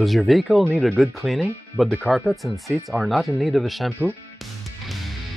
Does your vehicle need a good cleaning, but the carpets and seats are not in need of a shampoo?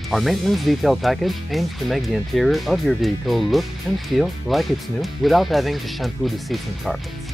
Our maintenance detail package aims to make the interior of your vehicle look and feel like it's new without having to shampoo the seats and carpets.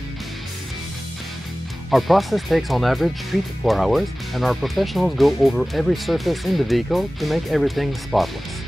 Our process takes on average 3 to 4 hours and our professionals go over every surface in the vehicle to make everything spotless.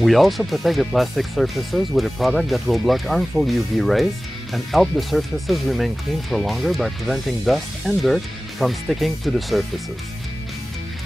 We also protect the plastic surfaces with a product that will block harmful UV rays and help the surfaces remain clean for longer by preventing dust and dirt from sticking to the surfaces.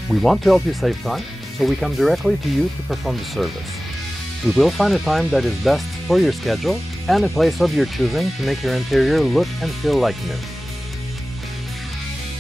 We want to help you save time, so we come directly to you to perform the service. We will find a time that is best for your schedule and a place of your choosing to make your interior look and feel like new.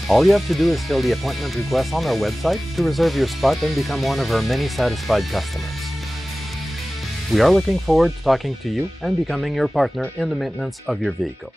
All you have to do is fill the appointment request on our website to reserve your spot and become one of our many satisfied customers. We are looking forward to talking to you and becoming your partner in the maintenance of your vehicle.